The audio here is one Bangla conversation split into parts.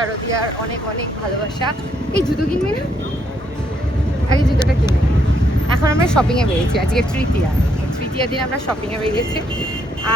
শারদিয়ার অনেক অনেক ভালোবাসা। এই জুতো কিনবে না? আগে জুতোটা কিনে এখন আমরা শপিংয়ে বেরিয়েছি, আজকে তৃতীয়া। তৃতীয়া দিন আমরা শপিংয়ে বেরিয়েছি।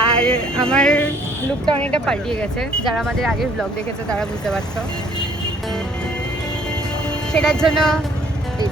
আর আমার লুকটা অনেকটা পাল্টিয়ে গেছে। যারা আমাদের আগের ব্লগ দেখেছে, তারা বুঝতে পারছ। সেটার জন্য এই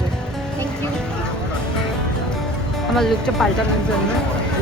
আমার লুকটা পাল্টানোর জন্য।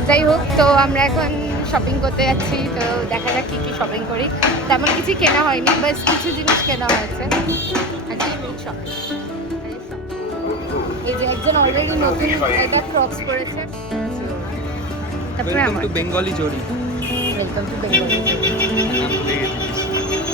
যাই হোক তো আমরা এখন শপিং করতে যাচ্ছি তো দেখা যাক কী কী শপিং করি। তেমন কিছু কেনা হয়নি বাস কিছু জিনিস কেনা হয়েছে। শপিং এই যে একজন অলরেডি নতুন একটা ক্রপস করেছে। তারপরে আমার বেঙ্গলি জড়ি ওয়েলকাম টু বেঙ্গল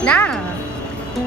না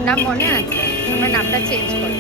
নাম মনে আছে আমরা নামটা চেঞ্জ করি।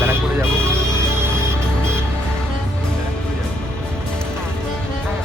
ব্যারাকপুরে যাব। আর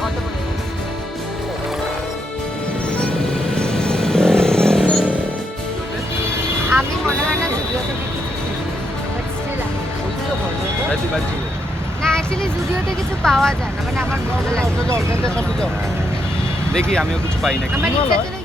আমি মনে হয় না জুডিও থেকে না। অ্যাকচুয়ালি জুডিওতে কিছু পাওয়া যায় না মানে আমার ভালো লাগে। দেখি আমিও কিছু পাই নাকি। আমার ইচ্ছা ছিল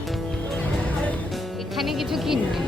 এখানে কিছু কিনবে।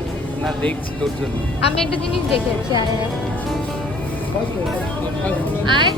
না দেখছি তোর জন্য। আমি একটা জিনিস দেখেছি আয় আয়। আয়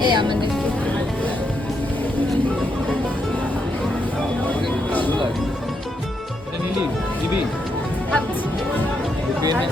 এই আমাদের নিলি দিবি ভাবছি দিবি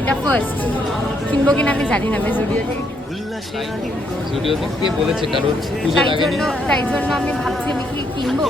এটা ফার্স্ট কিনবো কিনা আমি জানি না আমি জুডিও থেকে ভিডিও কে। বলেছে কারোর পুজো তাই লাগেনি জন্য তাই জন্য আমি ভাবছি আমি কি কিনবো?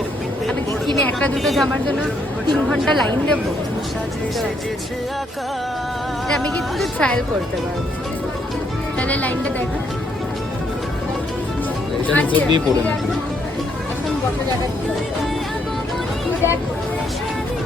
আমি কি কিনে একটা দুটো জামার জন্য তিন ঘণ্টা লাইন দেবো? তা আমি কিন্তু ট্রায়াল করতে পারব। তাহলে লাইনটা দেখো। উপর দিয়ে পড়ে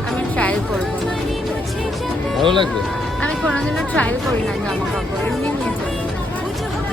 আমি ট্রায়াল করব। ভালো লাগবে? আমি কোনোদিনও ট্রায়াল করি না জামা কাপড় এমনি নিয়ে চলি।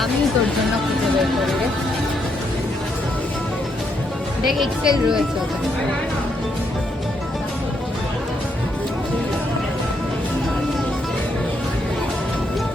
আমি তোর জন্য খুঁজে বের করি রে। দেখ এক্সেল রয়েছে ওখানে।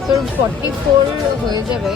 তোর ফর্টি ফোর হয়ে যাবে।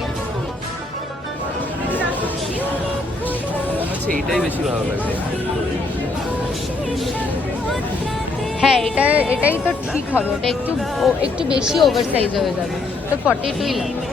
বেশি ভালো লাগবে হ্যাঁ এটা এটাই তো ঠিক হবে। ওটা একটু একটু বেশি ওভার সাইজ হয়ে যাবে। তো ফর্টি টুই লাগবে।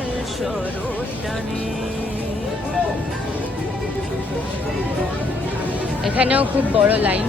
এখানেও খুব বড় লাইন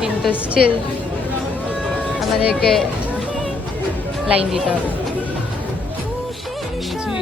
কিন্তু স্টিল আমাদেরকে লাইন দিতে হবে।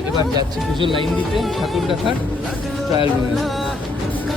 এবার যাচ্ছি পুজোর লাইন দিতে ঠাকুর দেখার ট্রায়াল রুমে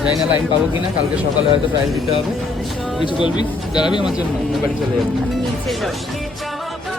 জানি না লাইন পাবো কিনা কালকে সকালে হয়তো ট্রায়াল দিতে হবে। কিছু বলবি? দাঁড়াবি আমার জন্য আমি বাড়ি চলে যাব। নিচে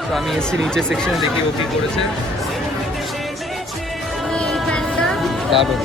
তো আমি এসেছি নিচের সেকশনে দেখি ও কী করেছে। দারুণ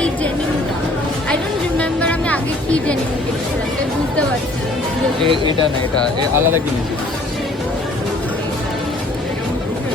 এই ডেনিমটা আই ডোন্ট রিমেম্বার আমি আগে কি ডেনিম কিনেছিলাম তাই বুঝতে পারছি। এটা না এটা এ আলাদা কিনেছি।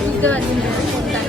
বুঝতে পারছি না কোনটা?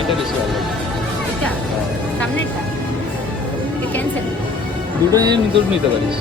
এটা বেশি ভালো। এটা? ক্যান্সেল দুটো নিয়ে নিতে পারিস।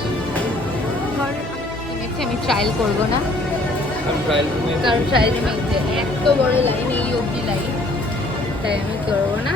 আমি ট্রায়াল করব না। কারণ ট্রায়াল রুমে এত বড় লাইন এই অবধি লাইন তাই আমি করব না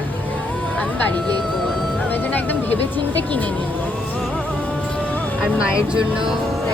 আমি বাড়ি গিয়েই করব। আমি জন্য একদম ভেবে চিন্তে কিনে নিয়ে আর মায়ের জন্য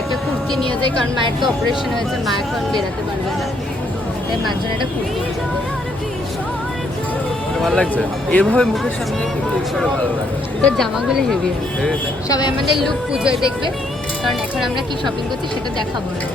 একটা কুর্তি নিয়ে যাই কারণ মায়ের তো অপারেশন হয়েছে মা এখন বেরাতে পারবে না। তাই মার জন্য একটা কুর্তি নিয়ে যাব ভালো লাগছে? এভাবে মুখের সামনে ভালো লাগে। তোর জামাগুলো হেভি সবাই আমাদের লুক পুজোয় দেখবে কারণ এখন আমরা কি শপিং করছি সেটা দেখাবো না।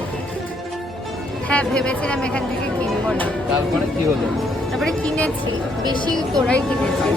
হ্যাঁ ভেবেছিলাম এখান থেকে কিনবো না। তারপরে কি হলো? তারপরে কিনেছি বেশি তোরাই কিনেছি।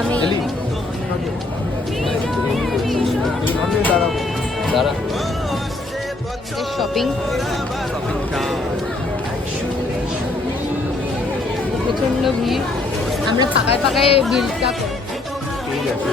আমি শপিং প্রচণ্ড ভিড়। আমরা ফাঁকায় ফাঁকায় বিলটা করি ঠিক আছে।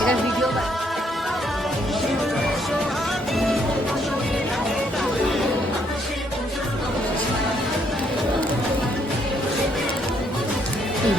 এটা ভিডিও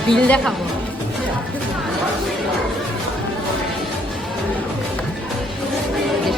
বিল দেখাবো।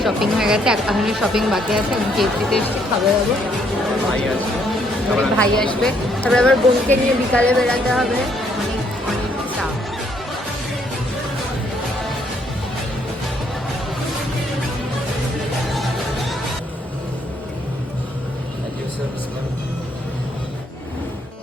শপিং হয়ে গেছে এখন শপিং বাকি আছে এখন কেএফসিতে এসে খাবে যাব ভাই আসবে। তারপরে আবার বোনকে নিয়ে বিকালে বেড়াতে হবে।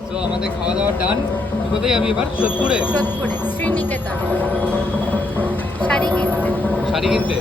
তো আমাদের খাওয়া দাওয়া ডান কোথায় যাবি এবার সোদপুরে। সোদপুরে শ্রীনিকেতন। শাড়ি কিনতে। শাড়ি কিনতে?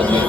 ওকে।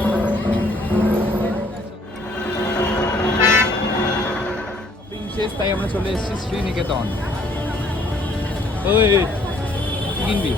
শেষ তাই আমরা চলে এসেছি শ্রীনিকেতন। ওই কিনবি?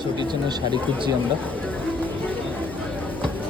ছুটির জন্য শাড়ি খুঁজছি আমরা।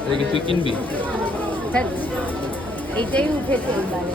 দেখি তুই কিনবি? এইটাই উঠেছে এবারে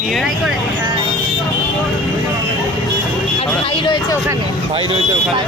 নিয়ে ট্রাই করে। আর আমরা- ভাই রয়েছে ওখানে। ভাই রয়েছে ওখানে।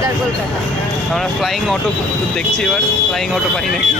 আমরা ফ্লাইং অটো দেখছি এবার। ফ্লাইং অটো পাই নাকি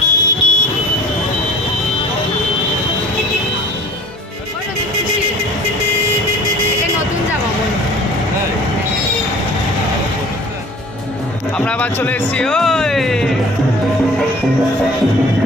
আমরা আবার চলে এসেছি ওই।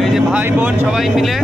এই যে ভাই বোন সবাই মিলে।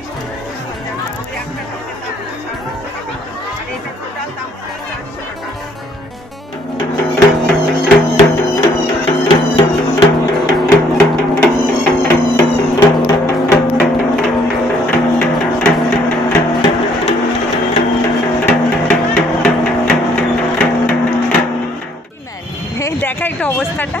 দেখা একটু অবস্থাটা।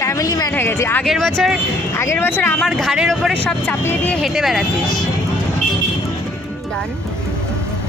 ফ্যামিলি ম্যান হয়ে গেছে। আগের বছর আগের বছর আমার ঘাড়ের ওপরে সব চাপিয়ে দিয়ে হেঁটে বেড়াতিস ডান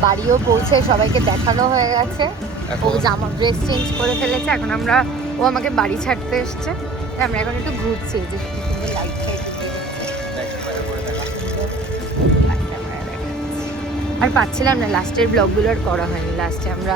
বাড়িও পৌঁছে সবাইকে দেখানো হয়ে গেছে। ও জামা ড্রেস চেঞ্জ করে ফেলেছে। এখন আমরা ও আমাকে বাড়ি ছাড়তে এসছে। আমরা এখন একটু ঘুরছি যে। আর পাচ্ছিলাম না লাস্টের ব্লগগুলো আর করা হয়নি। লাস্টে আমরা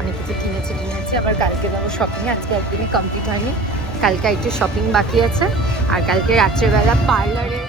অনেক কিছু কিনেছি কিনেছি আবার কালকে যাব শপিং আজকে একদিনই কমপ্লিট হয়নি। কালকে একটু শপিং বাকি আছে। আর কালকে রাত্রেবেলা পার্লারে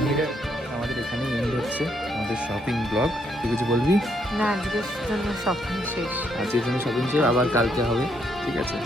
হয়ে আমাদের এখানে এন্ড হচ্ছে আমাদের শপিং ব্লগ তুই কিছু বলবি? না আজকের জন্য শপিং শেষ। আজকের জন্য শপিং শেষ আবার কালকে হবে ঠিক আছে?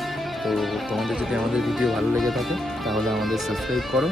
তো তোমাদের যদি আমাদের ভিডিও ভালো লেগে থাকে তাহলে আমাদের সাবস্ক্রাইব করো।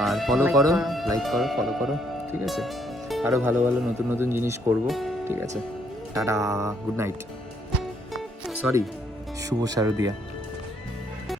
আর ফলো করো। লাইক করো ফলো করো ঠিক আছে? আরও ভালো ভালো নতুন নতুন জিনিস করব, ঠিক আছে? টাটা গুড নাইট সরি শুভ শারদিয়া।